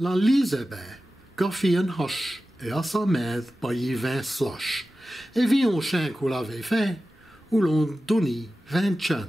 La Lisabeth, e goffi un hoche, et à sa mère par y vin slosh, et vit au chien qu'on l'avait fait, où l'on donnait vingt chun.